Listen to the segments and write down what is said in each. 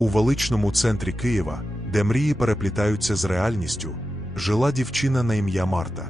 У величному центрі Києва, де мрії переплітаються з реальністю, жила дівчина на ім'я Марта.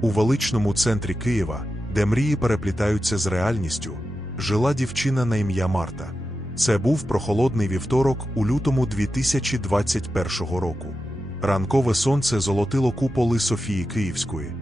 У величному центрі Києва, де мрії переплітаються з реальністю, жила дівчина на ім'я Марта. Це був прохолодний вівторок у лютому 2021 року. Ранкове сонце золотило куполи Софії Київської,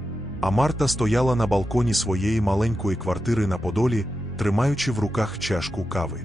а Марта стояла на балконі своєї маленької квартири на Подолі, тримаючи в руках чашку кави.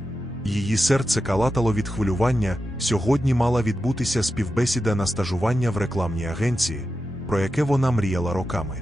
Її серце калатало від хвилювання, сьогодні мала відбутися співбесіда на стажування в рекламній агенції, про яке вона мріяла роками.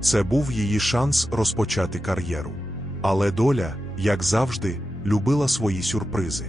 Це був її шанс розпочати кар'єру. Але доля, як завжди, любила свої сюрпризи.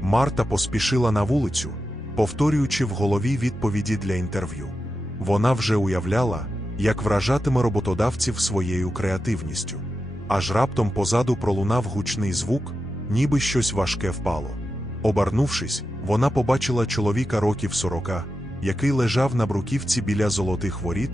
Марта поспішила на вулицю, повторюючи в голові відповіді для інтерв'ю. Вона вже уявляла, як вражатиме роботодавців своєю креативністю. Аж раптом позаду пролунав гучний звук, ніби щось важке впало. Обернувшись, вона побачила чоловіка років сорока, який лежав на бруківці біля золотих воріт,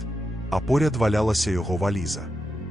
а поряд валялася його валіза.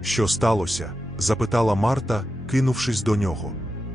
Що сталося? запитала Марта, кинувшись до нього.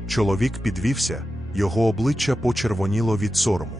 Чоловік підвівся, його обличчя почервоніло від сорому.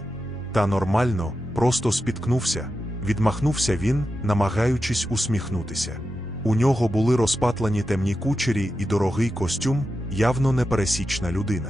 Та нормально, просто спіткнувся, відмахнувся він, намагаючись усміхнутися. У нього були розпатлені темні кучері і дорогий костюм, явно непересічна людина.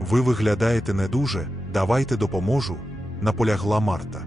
Ви виглядаєте не дуже, давайте допоможу, наполягла Марта.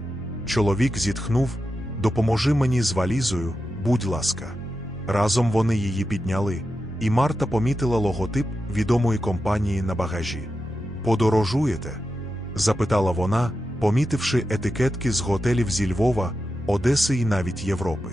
Чоловік зітхнув Допоможи мені з валізою, будь ласка. Разом вони її підняли, і Марта помітила логотип відомої компанії на багажі. Подорожуєте? запитала вона, помітивши етикетки з готелів зі Львова, Одеси і навіть Європи.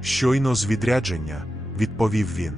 Щойно з відрядження, відповів він.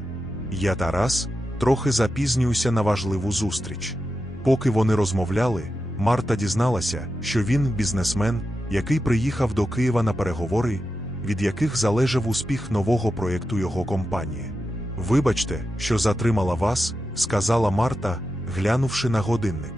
Я Тарас, трохи запізнююся на важливу зустріч. Поки вони розмовляли, Марта дізналася, що він бізнесмен, який приїхав до Києва на переговори, від яких залежав успіх нового проєкту його компанії. Вибачте, що затримала вас, сказала Марта, глянувши на годинник.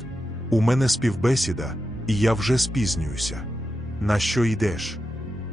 У мене співбесіда, і я вже спізнююся. На що йдеш?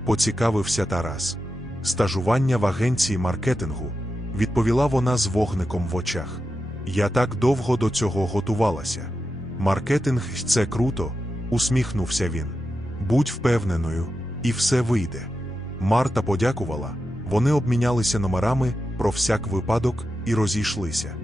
поцікавився Тарас. Стажування в агенції маркетингу, відповіла вона з вогником в очах. Я так довго до цього готувалася. Маркетинг це круто, усміхнувся він. Будь впевненою, і все вийде. Марта подякувала, вони обмінялися номерами про всяк випадок і розійшлися.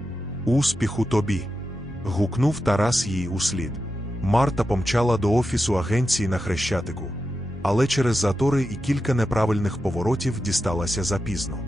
Успіху тобі! гукнув Тарас їй услід. Марта помчала до офісу агенції на Хрещатику, але через затори і кілька неправильних поворотів дісталася запізно.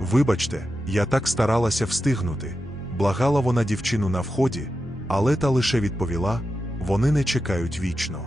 Вибачте, я так старалася встигнути. Благала вона дівчину на вході, але та лише відповіла: вони не чекають вічно.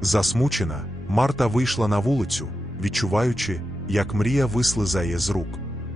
Засмучена, Марта вийшла на вулицю, відчуваючи, як мрія вислизає з рук.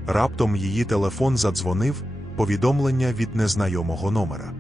Раптом її телефон задзвонив повідомлення від незнайомого номера.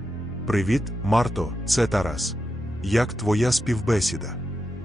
Привіт, Марто, це Тарас. Як твоя співбесіда?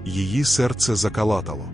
Її серце закалатало.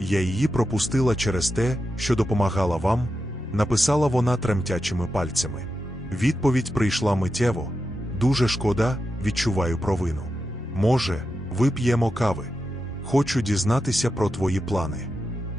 Я її пропустила через те, що допомагала вам, написала вона тремтячими пальцями. Відповідь прийшла миттєво. Дуже шкода, відчуваю провину. Може, вип'ємо кави. Хочу дізнатися про твої плани.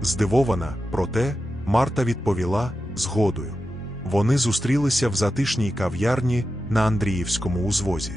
Здивована, проте, Марта відповіла згодою. Вони зустрілися в затишній кав'ярні на Андріївському узвозі.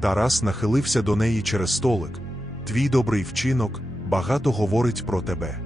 Тарас нахилився до неї через столик. Твій добрий вчинок багато говорить про тебе.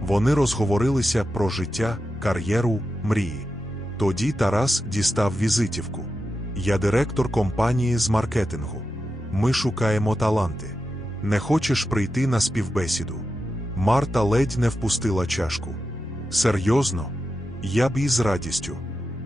Вони розговорилися про життя, кар'єру, мрії. Тоді Тарас дістав візитівку. Я директор компанії з маркетингу. Ми шукаємо таланти. Не хочеш прийти на співбесіду? Марта ледь не впустила чашку. Серйозно, я б із радістю.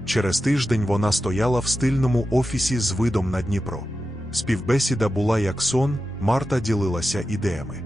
Через тиждень вона стояла в стильному офісі з видом на Дніпро. Співбесіда була як сон, Марта ділилася ідеями.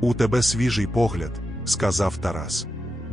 У тебе свіжий погляд, сказав Тарас.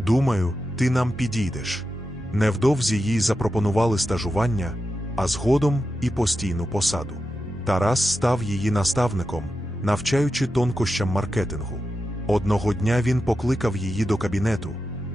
Думаю, ти нам підійдеш. Невдовзі їй запропонували стажування, а згодом і постійну посаду. Тарас став її наставником, навчаючи тонкощам маркетингу. Одного дня він покликав її до кабінету.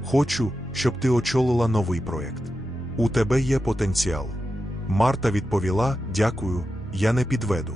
Хочу, щоб ти очолила новий проєкт. У тебе є потенціал. Марта відповіла: Дякую, я не підведу.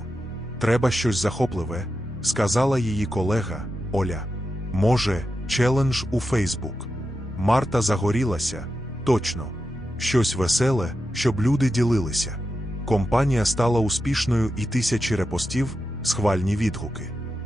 Треба щось захопливе, сказала її колега Оля. Може, челендж у Фейсбук. Марта загорілася. Точно, щось веселе, щоб люди ділилися. Компанія стала успішною і тисячі репостів, схвальні відгуки.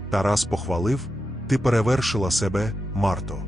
Тарас похвалив: Ти перевершила себе, Марто.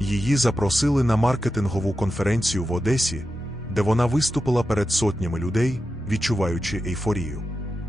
Її запросили на маркетингову конференцію в Одесі, де вона виступила перед сотнями людей, відчуваючи ейфорію.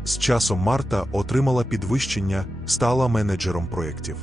З часом Марта отримала підвищення, стала менеджером проєктів.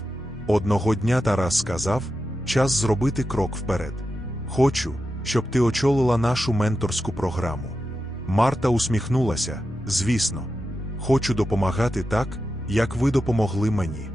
Одного дня Тарас сказав: час зробити крок вперед. Хочу, щоб ти очолила нашу менторську програму. Марта усміхнулася: звісно, хочу допомагати так, як ви допомогли мені.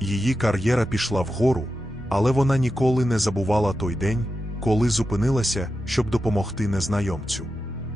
Її кар'єра пішла вгору, але вона ніколи не забувала той день, коли зупинилася, щоб допомогти незнайомцю.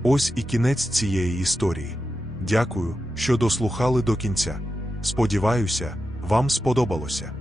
Ось і кінець цієї історії. Дякую, що дослухали до кінця. Сподіваюся, вам сподобалося.